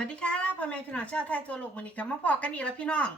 วัสดีค่ะพ่อแม่พี่น้องชาวไทยตัวโลกวันนี้ก็มาพอกันอีกแล้วพี่น้อง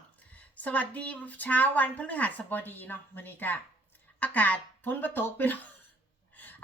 สวัสดีเช้าวันพฤหัสบดีเนาะวันนี้ก็อากาศฝนประตกพี่น้อง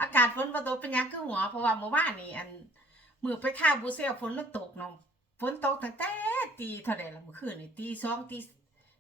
อากาศฝนประตกเป็นยังคือหัวเพราะว่าเมื่อวานนี่อันมือไปข้าบูเซลฝนมันตกเนาะฝนตกตั้งแต่ตีเท่าไหร่ละเมื่อคืนนี่ตีสองตี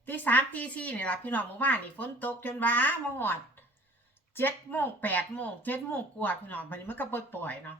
ตีสามตีสี่นี่ละพี่น้องเมื่อวานนี่ฝนตกจนว้ามาหอดเจ็ดโมงแปดโมงเจ็ดโมงกว่าพี่น้องวันนี้มันก็ปล่อยๆเนาะ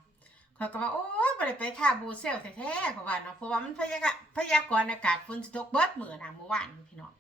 เขาก็ว่าโอ้ ได้ไปท่าบูเซลแท้ๆเพราะว่าเนาะเพราะว่ามันพยากพยากรณ์อากาศฝนสิตกเบิดมื้อนะเมื่อวานพี่น้อง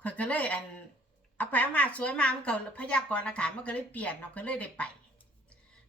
เขาก็เลยอันเอาไปเอามาสวยมามันก็พยากรณ์อากาศมันก็เลยเปลี่ยนเนาะก็เลยได้ไป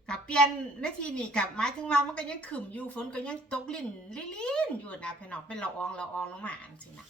กับเปลี่ยนในทีนี้กับหมายถึงว่ามันก็ยังขึ้มอยู่ฝนก็ยังตกลิ่นลิ่นอยู่นะพี่น้องเป็นละอองละอองลงมาอันสินะ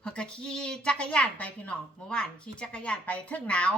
เขาก็ขี่จักรยานไปพี่น้องเมื่อวานขี่จักรยานไปเทิงหนาว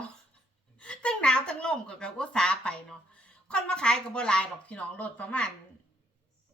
เทิงหนาวเทิงลมก็กับอุตสาไปเนาะคนมาขายกับโบหลายหรอกพี่น้องรถประมาณ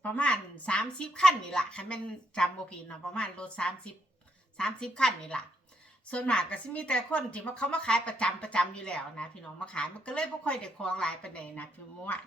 ประมาณสามสิบขั้นนี่แหละคันแม่นจำบ่ผิดเนาะประมาณรถสามสิบสามสิบขั้นนี่แหละส่วนมากก็สิมีแต่คนที่ว่าเขามาขายประจำประจำอยู่แล้วนะ พี่น้องมาขายมันก็เลยบ่ค่อยได้คลองหลายปานใดนะพี่เมื่อวาน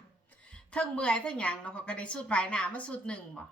เทิงเมื่อยเทิงหยังเนาะเขาก็ได้สูตรปลายหน้ามาสูตรหนึ่งบ่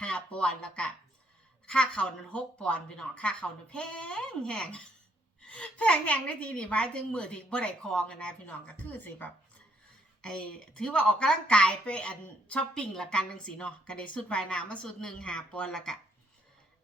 ห้าปอนแล้วก็ค่าเขานั้นหกปอนพี่น้องค่าเขานั้นแพงแหงแพงแหงในทีนี่หมายถึงมือที่บ่ได้คลองนนะพี่น้องก็คือสิแบบ ไอ้ถือว่าออกกำลังกายไปอันช้อปปิ้งละกันจังสีเนาะก็ได้สุดปลายน้ำมาสุดหนึ่งหาปอนละกะ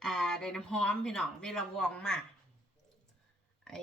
อ่าได้น้ำหอมพี่น้องเวลาวองมาไอ้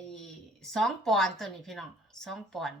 สองปอนตัวนี้พี่น้องสองปอน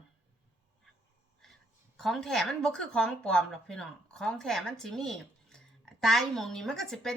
ของแถมมันบ่คือของปลอมหรอกพี่น้องของแถมมันสิมีตายมองนี้มันก็จะเป็น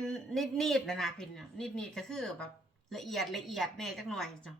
นิดๆนะนะพี่น้องนิดๆก็คือแบบละเอียดละเอียดแน่จักหน่อยจ้ะ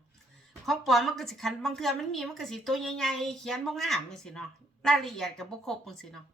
ของปลอมมันก็สิคันบางเทื่อมันมีมันก็สิตัวใหญ่ๆเขียนบ่งามจังซี่เนาะ รายละเอียดก็บ่ครบจังซี่เนาะ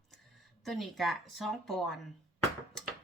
ตัวนี้ก็2ปอน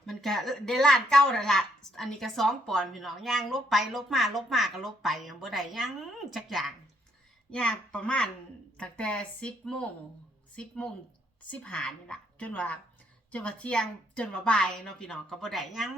มันก็ได้ล้านเก้าล้วล่ะอันนี้ก็2ปอนพี่น้องย่างลบไปลบมาลบมาก็ลบไปบ่ได้หยังจักอย่างย่างประมาณตั้งแต่10โมง10โมง15นี่ละจนว่าจนว่าเที่ยงจนว่าบ่ายเนาะพี่น้องก็บ่ได้หยัง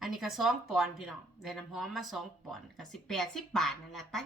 อันนี้ก็สองปอนพี่น้องได้น้ำหอมมาสองปอนก็สิบแปดสิบบาทนั่นแหละไป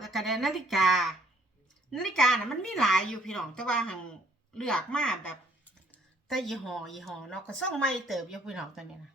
แล้วก็ได้นาฬิกา นาฬิกาน่ะมันมีหลายอยู่พี่น้องแต่ว่าหังเลือกมาแบบแต่ยี่ห้อยี่ห้อเนาะก็ส่องไม่เติบอยู่พี่น้องตัวนี้นะ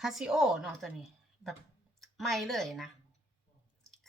คาซิโอเนาะตัวนี้แบบไม่เลยนะ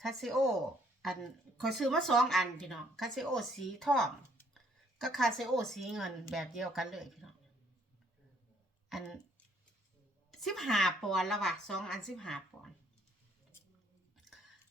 คาซิโออันขอยซื้อมาสองอันพี่น้องคาซิโอสีทองก็คาซิโอสีเงินแบบเดียวกันเลยพี่น้องอันสิบห้าปอนด์ล้วว่ะสองอันสิบห้าปอนด์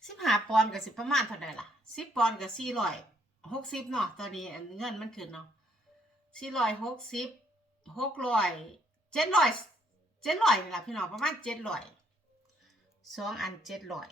สิบห้าปอนด์กับสิบประมาณเท่าไหร่ล่ะสิบปอนด์กับสี่ร้อยหกสิบเนาะตอนนี้เงินมันขึ้นเนาะสี่ร้อยหกสิบหกร้อยเจ็ดร้อยเจ็ดร้อยนี่แหละพี่น้องประมาณเจ็ดร้อยสองอันเจ็ดร้อย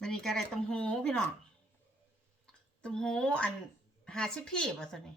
มันนี่ก็ได้ต้มหูพี่น้องต้มหูอันห้าสิบพี่ป่ะตัวนี้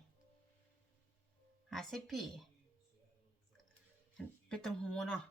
ห้าสิบพี่เป็นตังหูเนาะ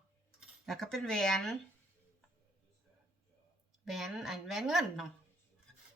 แล้วก็เป็นแหวน หวนอันแหวนเงินเนาะ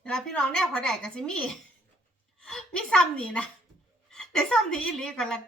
เวลาพี่น้องแนวขาได้ก็สิมี มีซ้ำนี่นะแต่ซ้ำนี่อีหลีคนละ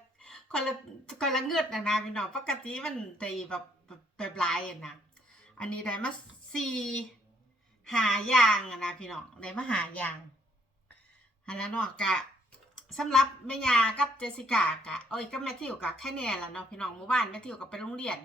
คนละคนละเงือดนะนะพี่น้องปกติมันตีแบบแบบลายอะนะอันนี้ได้มาสี่หายางอะนะพี่น้องได้มาหายางอันนั้นเนาะกะสำหรับแม่ยากับเจสิกากะเอ้ยกับแมทธิวกะแค่แน่ละเนาะพี่น้องหมู่บ้านแมทธิวก็ไปโรงเรียน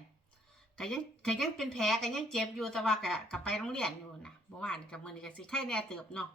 ก็ยังก็ยังเป็นแผลก็ยังเจ็บอยู่แต่ว่าก็ก็ไปโรงเรียนอยู่นะเมื่อวานกับมือนี้ก็สิแค่แน่เติบเนาะ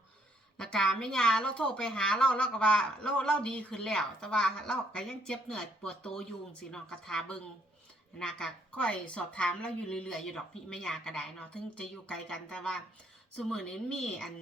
แล้วก็แม่ยาเราโทรไปหาเราเราก็ว่าเราเราดีขึ้นแล้ว แต่ว่าเราก็ยังเจ็บเหนื่อยปวดตัวยู่จังซี่เนาะก็ทาเบิงนะก็ค่อยสอบถามเราอยู่เรื่อยๆอยู่ดอกพี่แม่ยาก็ได้เนาะถึงจะอยู่ไกลกันแต่ว่าซุมื้อนี้มันมีอัน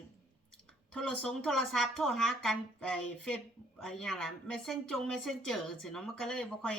โทรศัพท์โทรศัพท์โทรหากันไอเฟซไอ้หยังล่ะเมสเซนจงเมสเซนเจอสิเนาะมันก็เลยบ่ค่อย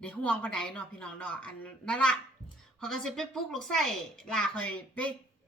ได้ห่วงปานใดเนาะพี่น้องเนาะอันนั่นละเขาก็สิไปปลุกลูกไส้ลาคอยไป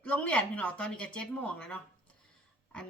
โรงเรียนพี่น้องตอนนี้ก็7:00นแล้วเนาะอัน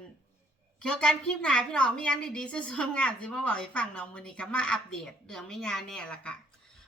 เกี่ยวกับคลิปหน้าพี่น้องมีอันดีๆสวยๆงามสิมาบอกให้ฟังเนาะมื้อนี้ก็มาอัปเดตเรื่องแม่ย่าแน่ละกะ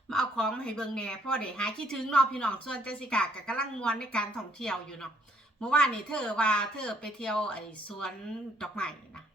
มาเอาของมาให้เบิ่งแน่พ่อได้หายคิดถึงเนาะพี่น้องส่วนเจสิกาก็กำลังมวนในการท่องเที่ยวอยู่เนาะเมื่อวานนี้เธอว่าเธอไปเที่ยวไอ้สวนดอกไม้นะ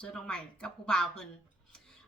สวนดอกไม้กับผู้บ่าวเพิ่น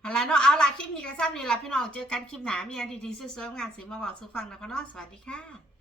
เอาล่ะเนาะเอาล่ะคลิปนี้ก็ซ้ำนี่ละพี่น้องเจอกันคลิปหน้ามีอันดีๆสวยๆงานสิมาบอกสู่ฟังนะก็เนาะสวัสดีค่ะ